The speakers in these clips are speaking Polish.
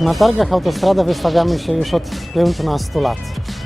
Na targach Autostrada wystawiamy się już od 15 lat.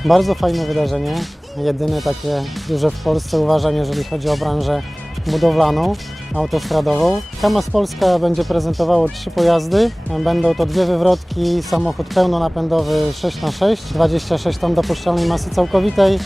Bardzo fajne wydarzenie, jedyne takie duże w Polsce uważam, jeżeli chodzi o branżę budowlaną, autostradową. Kamaz Polska będzie prezentowało trzy pojazdy. Będą to dwie wywrotki, samochód pełnonapędowy 6x6, 26 ton dopuszczalnej masy całkowitej.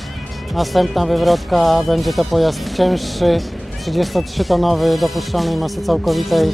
Następna wywrotka będzie to pojazd cięższy, 33-tonowy dopuszczalnej masy całkowitej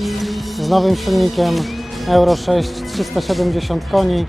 z nowym silnikiem Euro 6 370 koni.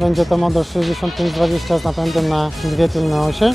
Będzie to model 6520 z napędem na dwie tylne osie.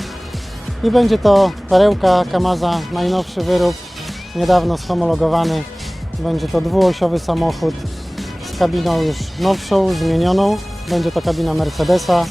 I będzie to perełka Kamaza, najnowszy wyrób, niedawno schomologowany. Będzie to dwuosiowy samochód z kabiną już nowszą, zmienioną. Będzie to kabina Mercedesa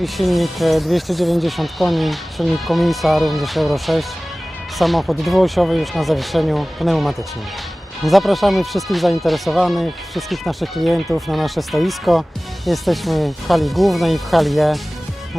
i silnik e, 290 koni, silnik Cummingsa, również Euro 6. Samochód dwuosiowy już na zawieszeniu pneumatycznym. Zapraszamy wszystkich zainteresowanych, wszystkich naszych klientów na nasze stoisko. Jesteśmy w hali głównej, w hali E.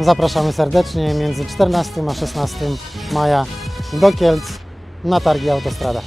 Zapraszamy serdecznie między 14 a 16 maja do Kielc na targi Autostrada.